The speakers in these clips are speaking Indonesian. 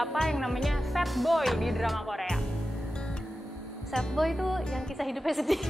apa yang namanya sad boy di drama Korea? Sad boy itu yang kisah hidupnya sedih.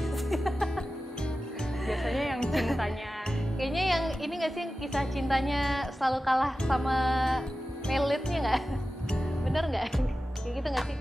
Biasanya yang cintanya Kayaknya yang ini nggak sih yang kisah cintanya selalu kalah sama melitnya nggak? Bener nggak? Kayak gitu nggak sih?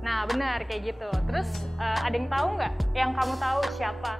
Nah benar kayak gitu. Terus uh, ada yang tahu nggak? Yang kamu tahu siapa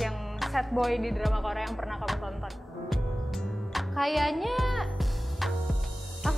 yang sad boy di drama Korea yang pernah kamu tonton? Kayaknya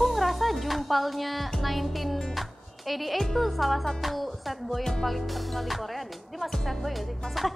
aku ngerasa jumpalnya 1988 tuh salah satu sad boy yang paling terkenal di Korea deh. Dia masuk sad boy gak sih? Masuk kan?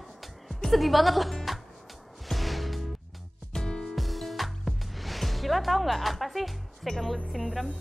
Ini sedih banget loh. Sheila tahu nggak apa sih second lead syndrome?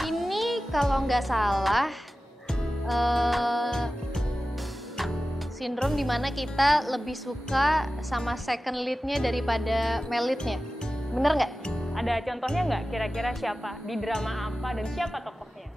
Ini kalau nggak salah uh, sindrom di mana kita lebih suka sama second leadnya daripada male leadnya. Bener nggak? Ada contohnya nggak kira-kira siapa di drama apa dan siapa tokohnya?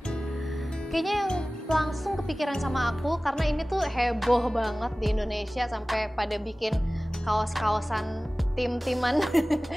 Kayaknya yang langsung kepikiran sama aku karena ini tuh heboh banget di Indonesia sampai pada bikin kaos-kaosan tim-timan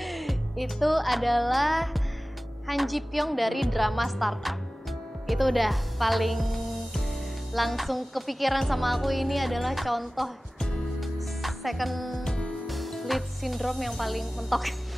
itu adalah Han Ji Pyong dari drama Startup. Itu udah paling langsung kepikiran sama aku ini adalah contoh second lead syndrome yang paling mentok.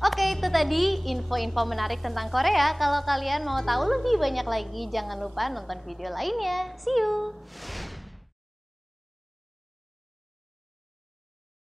Oke, itu tadi info-info menarik tentang Korea. Kalau kalian mau tahu lebih banyak lagi, jangan lupa nonton video lainnya. See you!